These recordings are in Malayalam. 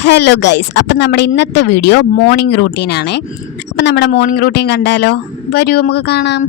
ഹലോ ഗൈസ് അപ്പം നമ്മുടെ ഇന്നത്തെ വീഡിയോ മോർണിംഗ് റൂട്ടീനാണ് അപ്പം നമ്മുടെ മോർണിംഗ് റൂട്ടീൻ കണ്ടാലോ? വരൂ നമുക്ക് കാണാം.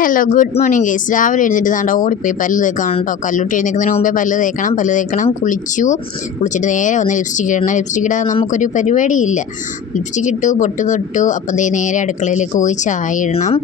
ഹലോ ഗുഡ് മോർണിംഗ് ഗേസ് രാവിലെ എഴുന്നേറ്റ് താണ്ട ഓടിപ്പോയി പല്ല് തേക്കണം കേട്ടോ കല്ലുട്ടി എഴുന്നേൽക്കുന്നതിന് മുമ്പേ പല്ല് തേക്കണം പല്ല് തേക്കണം. കുളിച്ചു. കുളിച്ചിട്ട് നേരെ വന്ന് ലിപ്സ്റ്റിക് ഇടണം. ലിപ്സ്റ്റിക് ഇടാൻ നമുക്കൊരു പരിപാടിയില്ല. ലിപ്സ്റ്റിക് ഇട്ടു പൊട്ട് തൊട്ടു. അപ്പം ദേ നേരെ അടുക്കളയിലേക്ക് പോയി ചായ ഇടണം.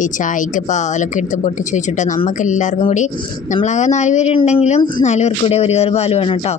ഈ ചായക്ക് പാലൊക്കെ എടുത്ത് പൊട്ടിച്ച് വെച്ചിട്ട് നമുക്ക് എല്ലാവർക്കും കൂടി നമ്മളാകെ നാല് പേരുണ്ടെങ്കിലും നാല് പേർക്ക് കൂടെ ഒരു കയറ് പാൽ വേണം കേട്ടോ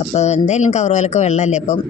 അപ്പോൾ എന്തായാലും കവർ പാലൊക്കെ വെള്ളമല്ലേ അപ്പം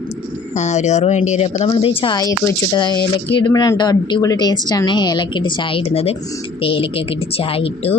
ഒരു കവർ വേണ്ടി വരും അപ്പോൾ നമ്മളിത് ചായയൊക്കെ വെച്ചിട്ട് ഏലക്ക ഇടുമ്പോഴാണ് കേട്ടോ അടിപൊളി ടേസ്റ്റാണ് ഏലക്ക ഇട്ട് ചായ ഇടുന്നത്. ഏലക്കൊക്കെ ഇട്ട് ചായ ഇട്ടു.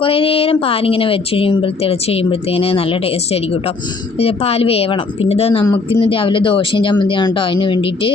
കുറേ നേരം പാലിങ്ങനെ വെച്ച് കഴിയുമ്പോൾ തിളച്ച് കഴിയുമ്പോഴത്തേന് നല്ല ടേസ്റ്റ് ആയിരിക്കും കേട്ടോ പാൽ വേവണം. പിന്നെ ഇത് നമുക്കിന്ന് രാവിലെ ദോശയും ചമ്മന്തിയാണ് കേട്ടോ അതിന് വേണ്ടിയിട്ട്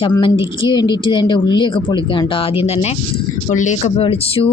ചമ്മന്തിക്ക് വേണ്ടിയിട്ട് ഇതിന്റെ ഉള്ളിയൊക്കെ പൊളിക്കണം കേട്ടോ ആദ്യം തന്നെ. ഉള്ളിയൊക്കെ പൊളിച്ചു.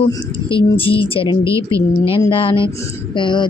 ഇഞ്ചി ചിരണ്ടി പിന്നെ എന്താണ്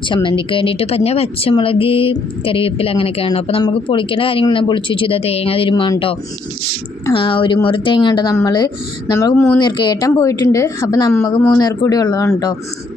ചമ്മന്തിക്ക് വേണ്ടിയിട്ട് പിന്നെ പച്ചമുളക് കറിവേപ്പില അങ്ങനെയൊക്കെയാണ്. അപ്പോൾ നമുക്ക് പൊളിക്കേണ്ട കാര്യങ്ങളെല്ലാം പൊളിച്ചു വെച്ചു ഇതാ തേങ്ങ തിരുമ്മാൻ കേട്ടോ ഒരു മുറി തേങ്ങ ഉണ്ട് നമ്മൾ നമുക്ക് മൂന്ന് പേർക്ക് ഏട്ടൻ പോയിട്ടുണ്ട്. അപ്പോൾ നമുക്ക് മൂന്ന് പേർക്ക് കൂടി ഉള്ളതാണ്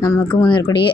നമുക്ക് മൂന്ന് പേർക്ക് കൂടി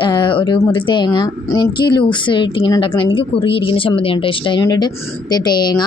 ഒരു മുറി തേങ്ങ. എനിക്ക് ലൂസ് ആയിട്ട് ഇങ്ങനെ ഉണ്ടാക്കുന്നത് എനിക്ക് കുറുകിയിരിക്കുന്ന ചമ്മന്തിയാണ് കേട്ടോ ഇഷ്ടം. അതിന് വേണ്ടിയിട്ട് തേങ്ങ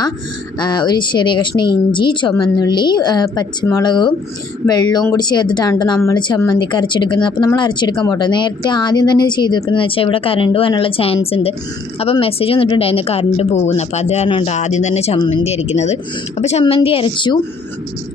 ഒരു ചെറിയ കഷ്ണം ഇഞ്ചി ചുമന്നുള്ളി പച്ചമുളകും വെള്ളവും കൂടി ചേർത്തിട്ടാണ് നമ്മൾ ചമ്മന്തി അരച്ചെടുക്കുന്നത് അപ്പോൾ നമ്മൾ അരച്ചെടുക്കാൻ പോട്ടെ. നേരത്തെ ആദ്യം തന്നെ ചെയ്ത് വെക്കുന്നത് വെച്ചാൽ ഇവിടെ കറണ്ട് പോകാനുള്ള ചാൻസ് ഉണ്ട്. അപ്പം മെസ്സേജ് വന്നിട്ടുണ്ടായിരുന്നു കറണ്ട് പോകുന്നു. അപ്പോൾ അത് കാരണം ആദ്യം തന്നെ ചമ്മന്തി അരയ്ക്കുന്നത്. അപ്പോൾ ചമ്മന്തി അരച്ചു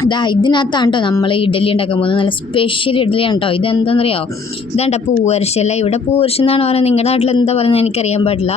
ഇതാ ഇതിനകത്താണ് കേട്ടോ നമ്മൾ ഇഡലി ഉണ്ടാക്കാൻ പോകുന്നത്. നല്ല സ്പെഷ്യൽ ഇഡലിയാണ് കേട്ടോ ഇതെന്താണെന്നറിയാമോ ഇതാണ്ട പൂവരശല ഇവിടെ പൂവരശ എന്നാണ് പറയുന്നത്. നിങ്ങളുടെ നാട്ടിൽ എന്താ പറയുന്നത് എനിക്കറിയാൻ പാടില്ല.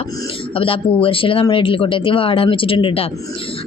അപ്പോൾ ഇതാ പൂവരശല നമ്മൾ ഇഡലി കൊട്ടയത്തി വാടാൻ വെച്ചിട്ടുണ്ട് കേട്ടോ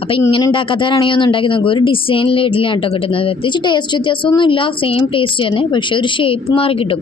അപ്പോൾ ഇങ്ങനെ ഉണ്ടാക്കാത്തവരാണെങ്കിൽ ഒന്ന് ഉണ്ടാക്കി നോക്കുക ഒരു ഡിസൈനിൽ ഇഡ്ഡലിയാണ് കേട്ടോ കിട്ടുന്നത്. പ്രത്യേകിച്ച് ടേസ്റ്റ് വ്യത്യാസമൊന്നും ഇല്ല സെയിം ടേസ്റ്റ് തന്നെ. പക്ഷേ ഒരു ഷേപ്പ് മാറി കിട്ടും.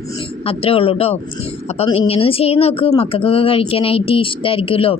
അത്രേ ഉള്ളൂ കേട്ടോ അപ്പം ഇങ്ങനെ ചെയ്ത് നോക്ക്. മക്കൾക്കൊക്കെ കഴിക്കാനായിട്ട് ഇഷ്ടമായിരിക്കുമല്ലോ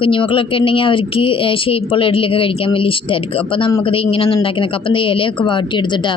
കുഞ്ഞുമക്കളൊക്കെ ഉണ്ടെങ്കിൽ അവർക്ക് ഷേപ്പുള്ള ഇഡലിയൊക്കെ കഴിക്കാൻ വലിയ ഇഷ്ടമായിരിക്കും അപ്പോൾ നമുക്കത് ഇങ്ങനെ ഒന്ന് ഉണ്ടാക്കി നോക്കാം അപ്പം ദേ ഇലയൊക്കെ വാട്ടിയെടുത്തിട്ടാ.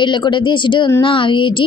ഇഡലിക്കൂട്ടത്തിൽ വെച്ചിട്ട് ഒന്ന് ആവി കയറ്റി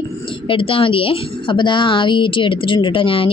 എടുത്താൽ മതിയേ. അപ്പോൾ ഇതാ ആവി കയറ്റി എടുത്തിട്ടുണ്ട് കേട്ടോ ഞാൻ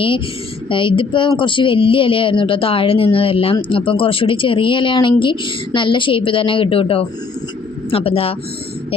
ഇതിപ്പോൾ കുറച്ച് വലിയ ഇലയായിരുന്നു കേട്ടോ താഴെ നിന്നതെല്ലാം. അപ്പം കുറച്ചുകൂടി ചെറിയ ഇലയാണെങ്കിൽ നല്ല ഷേപ്പ് തന്നെ കിട്ടും കേട്ടോ. അപ്പം എന്താ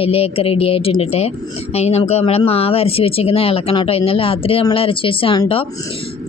ഇലയൊക്കെ റെഡി ആയിട്ടുണ്ട് ട്ടേ. അതിന് നമുക്ക് നമ്മുടെ മാവ് അരച്ച് വെച്ചേക്കുന്ന ഇളക്കണം കേട്ടോ. ഇന്നലെ രാത്രി നമ്മൾ അരച്ച് വെച്ചാണ് കേട്ടോ.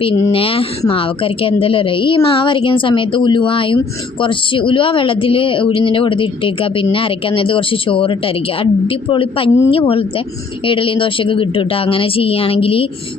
പിന്നെ മാവൊക്കെ അരയ്ക്കാൻ എന്തെല്ലാം അറിയാം ഈ മാവ് അരയ്ക്കുന്ന സമയത്ത് ഉലുവായും കുറച്ച് ഉലുവ വെള്ളത്തിൽ ഉഴുന്നിന്റെ കൂടെ ഇട്ടേക്കുക. പിന്നെ അരയ്ക്കാൻ നേരത്ത് കുറച്ച് ചോറിട്ട് അരയ്ക്കുക. അടിപൊളി പഞ്ഞി പോലത്തെ ഇഡലിയും ദോശയൊക്കെ കിട്ടും കേട്ടോ. അങ്ങനെ ചെയ്യുകയാണെങ്കിൽ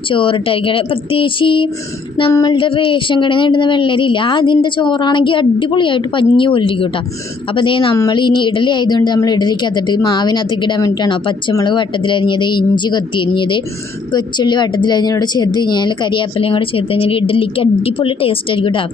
ചോറിട്ട് അരയ്ക്കുക പ്രത്യേകിച്ച് ഈ നമ്മളുടെ റേഷൻ കടയിൽ നിന്ന് ഇടുന്ന വെള്ളരിയില്ല അതിന്റെ ചോറാണെങ്കിൽ അടിപൊളിയായിട്ട് പഞ്ഞി പോലെ ഇരിക്കും കേട്ടോ. അപ്പോൾ അതേ നമ്മൾ ഇനി ഇഡലി ആയതുകൊണ്ട് നമ്മൾ ഇഡലിക്കകത്തിട്ട് മാവിനകത്തേക്ക് ഇടാൻ വേണ്ടിയിട്ടാണോ. പച്ചമുളക് വട്ടത്തിലരിഞ്ഞത് ഇഞ്ചി കൊത്തി അരിഞ്ഞത് കൊച്ചുള്ളി വട്ടത്തിലരിഞ്ഞോട് ചെറുത് കഴിഞ്ഞാൽ കരിയാപ്പിലയും കൂടെ ചേർത്ത് കഴിഞ്ഞാൽ ഇഡ്ഡലിക്ക് അടിപൊളി ടേസ്റ്റ് ആയിരിക്കും കേട്ടോ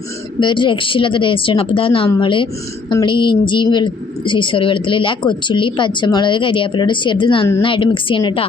വേറെ രക്ഷയില്ലാത്ത ടേസ്റ്റാണ് അപ്പോൾ ഇതാ നമ്മൾ നമ്മൾ ഈ ഇഞ്ചിയും വെളു സോറി വെളുത്തുള്ളില്ല കൊച്ചുള്ളി പച്ചമുളക് കരിയാപ്പിലോട് ചേർത്ത് നന്നായിട്ട് മിക്സ് ചെയ്യണം കേട്ടോ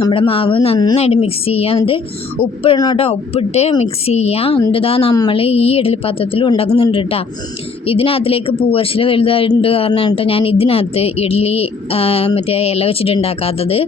നമ്മുടെ മാവ് നന്നായിട്ട് മിക്സ് ചെയ്യുക. എന്നിട്ട് ഉപ്പിടണം കേട്ടോ. ഉപ്പിട്ട് മിക്സ് ചെയ്യുക. എന്നിട്ട് ഇതാ നമ്മൾ ഈ ഇഡലി പാത്രത്തിൽ ഉണ്ടാക്കുന്നുണ്ട് കേട്ടോ. ഇതിനകത്തിലേക്ക് പൂവർച്ചിൽ വലുതായിട്ടുണ്ട് കാരണം കേട്ടോ ഞാൻ ഇതിനകത്ത് ഇഡ്ഡലി മറ്റേ ഇല വെച്ചിട്ട് ഉണ്ടാക്കാത്തത്.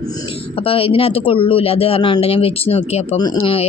അപ്പോൾ ഇതിനകത്ത് കൊള്ളൂല. അത് കാരണമാണ് ഞാൻ വെച്ച് നോക്കി അപ്പം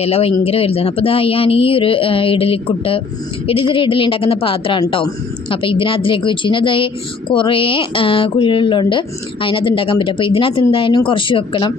ഇല ഭയങ്കര വലുതാണ്. അപ്പോൾ ഇതാ ഞാൻ ഈ ഒരു ഇഡലിക്കുട്ട് ഇഡലി ഇഡലി ഉണ്ടാക്കുന്ന പാത്രമാണ് കേട്ടോ. അപ്പോൾ ഇതിനകത്തിലേക്ക് വെച്ച് കഴിഞ്ഞാൽ അതായത് കുറേ കുഴികളിലുണ്ട് അതിനകത്ത് ഉണ്ടാക്കാൻ പറ്റും. അപ്പോൾ ഇതിനകത്ത് എന്തായാലും കുറച്ച് വെക്കണം.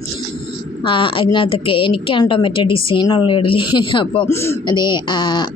അതിനകത്തൊക്കെ എനിക്കാണ് കേട്ടോ മറ്റേ ഡിസൈനുള്ള ഇഡലി അപ്പോൾ അതേ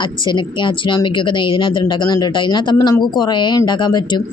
അച്ഛനൊക്കെ അച്ഛനും അമ്മയ്ക്കൊക്കെ ഇതിനകത്ത് ഉണ്ടാക്കുന്നുണ്ട് കേട്ടോ ഇതിനകത്താകുമ്പോൾ നമുക്ക് കുറേ ഉണ്ടാക്കാൻ പറ്റും.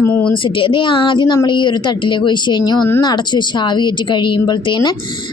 മൂന്ന് സെറ്റ് ഇത് ആദ്യം നമ്മൾ ഈ ഒരു തട്ടിലേക്ക് ഒഴിച്ച് കഴിഞ്ഞ് ഒന്ന് അടച്ചു വെച്ച് ആവി കയറ്റി കഴിയുമ്പോഴത്തേന്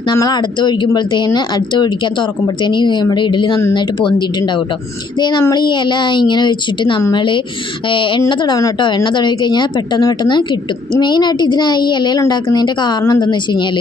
നമ്മൾ അടുത്ത് ഒഴിക്കുമ്പോഴത്തേന് അടുത്ത് ഒഴിക്കാൻ തുറക്കുമ്പോഴത്തേന് നമ്മുടെ ഇഡലി നന്നായിട്ട് പൊന്തിയിട്ടുണ്ടാവും കേട്ടോ. ഇതേ നമ്മൾ ഈ ഇല ഇങ്ങനെ വെച്ചിട്ട് നമ്മൾ എണ്ണ തടവണം കേട്ടോ. എണ്ണ തടവി കഴിഞ്ഞാൽ പെട്ടെന്ന് പെട്ടെന്ന് കിട്ടും. മെയിനായിട്ട് ഇതിന് ഈ ഇലയിൽ ഉണ്ടാക്കുന്നതിന്റെ കാരണം എന്താണെന്ന് വെച്ച് കഴിഞ്ഞാൽ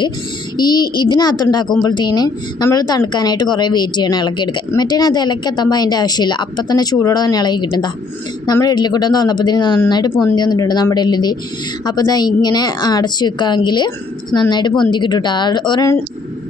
ഈ ഇതിനകത്ത് ഉണ്ടാക്കുമ്പോഴത്തേന് നമ്മൾ തണുക്കാനായിട്ട് കുറേ വെയിറ്റ് ചെയ്യണം ഇളക്കിയെടുക്കാൻ മറ്റേനകത്ത് ഇലക്കെത്തുമ്പോൾ അതിന്റെ ആവശ്യമില്ല. അപ്പം തന്നെ ചൂടോടെ തന്നെ ഇളകി കിട്ടും. നമ്മൾ നമ്മുടെ ഇഡ്ഡലിക്കൂട്ടം തുറന്നപ്പോഴത്തേന് നന്നായിട്ട് പൊന്തി നമ്മുടെ ഇഡ്ഡലി അപ്പോൾ ഇതാ ഇങ്ങനെ അടച്ചു വെക്കാമെങ്കിൽ നന്നായിട്ട് പൊന്തി കിട്ടും കേട്ടോ. ഒരു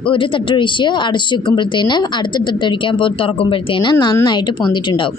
ഒരു തട്ടൊഴിച്ച് അടച്ചു വെക്കുമ്പോഴത്തേന് അടുത്ത തട്ടൊഴിക്കാൻ പോ തുറക്കുമ്പോഴത്തേന് നന്നായിട്ട് പൊന്തിട്ടുണ്ടാവും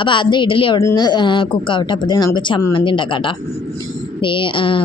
അപ്പോൾ അത് ഇഡലി അവിടെ നിന്ന് കുക്കാവട്ടെ അപ്പോഴത്തേന് നമുക്ക് ചമ്മന്തി ഉണ്ടാക്കാം കേട്ടോ.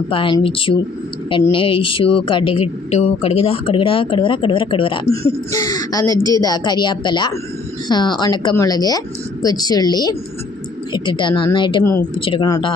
പാൻ വെച്ചു എണ്ണ ഒഴിച്ചു കടുകിട്ടു കടുകിതാ കടുകിട കടുവറ കടുവറ കടുവറ എന്നിട്ട് ഇതാ കരിയാപ്പല ഉണക്കമുളക് കൊച്ചുള്ളി ഇട്ടിട്ട് നന്നായിട്ട് മൂപ്പിച്ചെടുക്കണം കേട്ടോ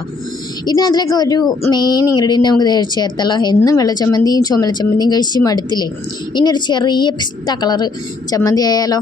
ഇതിനകത്തിലേക്ക് ഒരു മെയിൻ ഇൻഗ്രീഡിയന്റ് നമുക്ക് ചേർത്തല്ലോ എന്നും വെള്ളച്ചമ്മന്തിയും ചുമല ചമ്മന്തിയും കഴിച്ച് മടുത്തില്ലേ? ഇനി ഒരു ചെറിയ പിസ്ത കളറ് ചമ്മന്തി ആയാലോ?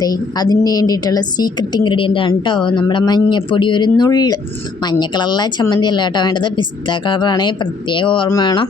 ദേ അതിന് വേണ്ടിയിട്ടുള്ള സീക്രട്ട് ഇൻഗ്രീഡിയന്റ് ആണ് കേട്ടോ നമ്മുടെ മഞ്ഞപ്പൊടി ഒരു നുള്ള്. മഞ്ഞ കളറുള്ള ചമ്മന്തി അല്ല കേട്ടോ വേണ്ടത്. പിസ്ത കളറാണെങ്കിൽ പ്രത്യേക ഓർമ്മ വേണം.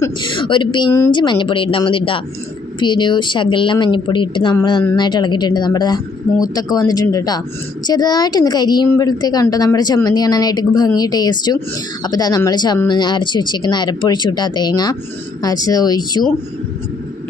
ഒരു പിഞ്ച് മഞ്ഞപ്പൊടി ഇട്ടാൽ മതി പിന്നെ ഒരു ശകലം മഞ്ഞപ്പൊടി ഇട്ട് നമ്മൾ നന്നായിട്ട് ഇളക്കിയിട്ടുണ്ട് നമ്മുടെ മൂത്തൊക്കെ വന്നിട്ടുണ്ട് കേട്ടോ ചെറുതായിട്ട് ഇന്ന് കരിയുമ്പോഴത്തേക്കാണ് കണ്ടോ നമ്മുടെ ചമ്മന്തി കാണാനായിട്ട് ഭംഗി ടേസ്റ്റും. അപ്പോൾ ഇതാ നമ്മൾ ചമ്മ അരച്ച് വെച്ചേക്കുന്ന അരപ്പൊഴിച്ചു കേട്ടോ തേങ്ങ. അരച്ചത് ഒഴിച്ചു.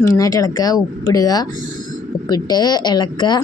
നന്നായിട്ട് ഇളക്കുക ഉപ്പിടുക. ഉപ്പിട്ട് ഇളക്കുക.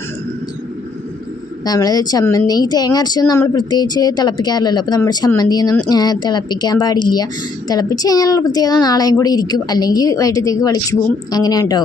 നമ്മൾ ചമ്മന്തി തേങ്ങ അരച്ചൊന്നും നമ്മൾ പ്രത്യേകിച്ച് തിളപ്പിക്കാറില്ലല്ലോ. അപ്പോൾ നമ്മൾ ചമ്മന്തിയൊന്നും തിളപ്പിക്കാൻ പാടില്ല. തിളപ്പിച്ച് കഴിഞ്ഞാലുള്ള പ്രത്യേകത നാളെയും കൂടി ഇരിക്കും. അല്ലെങ്കിൽ വൈകിട്ടത്തേക്ക് വളിച്ചു പോവും. അങ്ങനെയാണ് കേട്ടോ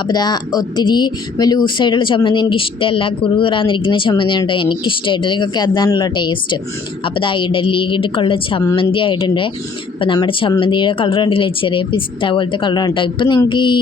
അപ്പോൾ ഇതാ ഒത്തിരി ലൂസായിട്ടുള്ള ചമ്മന്തി എനിക്ക് ഇഷ്ടമല്ല കുറു കുറാന്നിരിക്കുന്ന ചമ്മന്തി ഉണ്ടോ എനിക്കിഷ്ടം ഇഡലിക്കൊക്കെ അതാണല്ലോ ടേസ്റ്റ്. അപ്പോൾ ഇതാ ഇഡലിക്കുള്ള ചമ്മന്തി ആയിട്ടുണ്ട്. അപ്പോൾ നമ്മുടെ ചമ്മന്തിയുടെ കളർ കണ്ടില്ലേ? ചെറിയ പിസ്ത പോലത്തെ കളറാണ് കേട്ടോ ഇപ്പം നിങ്ങൾക്ക് ഈ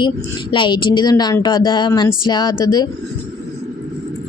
ലൈറ്റിന്റെ ഇതുണ്ടാണ് കേട്ടോ അത് മനസ്സിലാകാത്തത്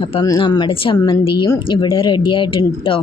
അപ്പം നമ്മുടെ ചമ്മന്തിയും ഇവിടെ റെഡി ആയിട്ടുണ്ട് കേട്ടോ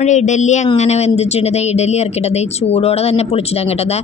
നമ്മുടെ ഇഡലി അങ്ങനെ വെന്തിട്ടുണ്ട്. ഇഡലി ഇറക്കിയിട്ട് ദേ ചൂടോടെ തന്നെ പൊളിച്ചിടാൻ കേട്ടോ. ദാ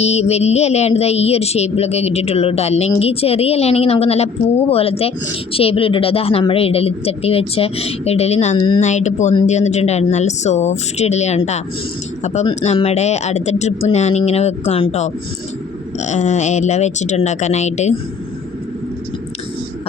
ഈ വലിയ ഇലയാണ്ട് ദാ ഈ ഒരു ഷേപ്പിലൊക്കെ കിട്ടിയിട്ടുള്ളൂ കേട്ടോ അല്ലെങ്കിൽ ചെറിയ ഇലയാണെങ്കിൽ നമുക്ക് നല്ല പൂ പോലത്തെ ഷേപ്പിൽ ഇട്ടിട്ട് അതാ നമ്മുടെ ഇഡലി തട്ടി വെച്ച ഇഡലി നന്നായിട്ട് പൊന്തി വന്നിട്ടുണ്ടായിരുന്നു. നല്ല സോഫ്റ്റ് ഇഡലിയാണ് കേട്ടോ അപ്പം നമ്മുടെ അടുത്ത ട്രിപ്പ് ഞാനിങ്ങനെ വെക്കുകയാണ് കേട്ടോ ഇല വെച്ചിട്ടുണ്ടാക്കാനായിട്ട്.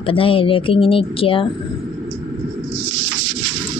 അപ്പം ഇതാ ഇങ്ങനെ ഇരിക്കുക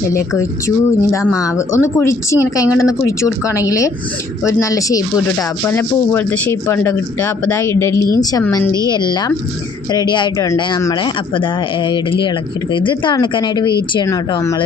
ഇലയൊക്കെ വെച്ചു. ഇനി മാവ്. ഒന്ന് കുഴിച്ച് ഇങ്ങനെ കൈ കൊണ്ടൊന്ന് കുഴിച്ച് കൊടുക്കുകയാണെങ്കിൽ ഒരു നല്ല ഷേപ്പ് കിട്ടും കേട്ടോ അപ്പോൾ നല്ല പൂ പോലത്തെ ഷേപ്പ് ഉണ്ട് കിട്ടുക. അപ്പോൾ ഇതാ ഇഡലിയും ചമ്മന്തി എല്ലാം റെഡി ആയിട്ടുണ്ട് നമ്മളെ. അപ്പോൾ ഇതാ ഇഡലി ഇളക്കി എടുക്കുക. ഇത് തണുക്കാനായിട്ട് വെയിറ്റ് ചെയ്യണം കേട്ടോ നമ്മൾ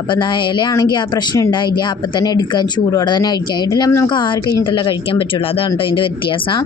അപ്പോൾ എന്താ ഇലയാണെങ്കിൽ ആ പ്രശ്നം ഉണ്ടായില്ല അപ്പം തന്നെ എടുക്കാൻ ചൂടോടെ തന്നെ കഴിക്കാം. ഇഡലി ആകുമ്പോൾ നമുക്ക് ആറ് കഴിഞ്ഞിട്ടല്ല കഴിക്കാൻ പറ്റുള്ളൂ. അതാണ് കേട്ടോ ഇതിന്റെ വ്യത്യാസം.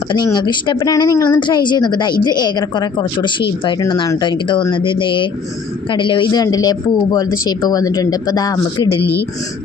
അപ്പോൾ നിങ്ങൾക്ക് ഇഷ്ടപ്പെടുകയാണെങ്കിൽ നിങ്ങളൊന്ന് ട്രൈ ചെയ്ത് നോക്കുക ഇത് ഇത് കുറച്ചുകൂടെ കുറച്ചുകൂടി ഷേപ്പായിട്ടുണ്ടെന്നാണ് കേട്ടോ എനിക്ക് തോന്നുന്നത്. ഇതേ കണ്ടില്ലേ? ഇത് കണ്ടില്ലേ? പൂ പോലത്തെ ഷേപ്പ് വന്നിട്ടുണ്ട്. അപ്പോൾ ദാ നമുക്ക് ഇഡലി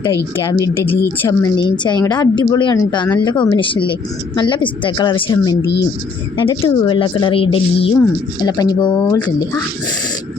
കഴിക്കാം. ഇഡലി ചമ്മന്തിയും ചായയും കൂടെ അടിപൊളിയാണ് കേട്ടോ നല്ല കോമ്പിനേഷൻ അല്ലേ നല്ല പിസ്ത കളർ ചമ്മന്തിയും നല്ല തൂവെള്ള കളർ ഇഡലിയും നല്ല പഞ്ഞി പോലത്തെ ഇല്ലേ ആ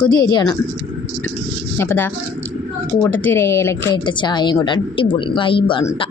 കൊതി വരികയാണ്. അപ്പോൾ ദാ കൂട്ടത്തിൽ ഏലക്ക ഇട്ട ചായയും കൂടെ അടിപൊളി വൈബാണ് കേട്ടോ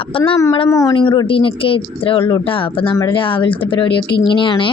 അപ്പം നമ്മുടെ മോർണിംഗ് റൂട്ടീനൊക്കെ ഇത്രേ ഉള്ളൂ കേട്ടോ അപ്പം നമ്മുടെ രാവിലത്തെ പരിപാടിയൊക്കെ ഇങ്ങനെയാണ്.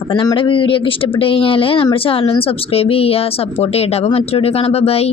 അപ്പം നമ്മുടെ വീഡിയോ ഒക്കെ ഇഷ്ടപ്പെട്ട് കഴിഞ്ഞാൽ നമ്മുടെ ചാനൽ ഒന്ന് സബ്സ്ക്രൈബ് ചെയ്യുക സപ്പോർട്ട് ചെയ്യട്ടോ അപ്പോൾ മറ്റൊരു വീഡിയോ കാണാം ബൈ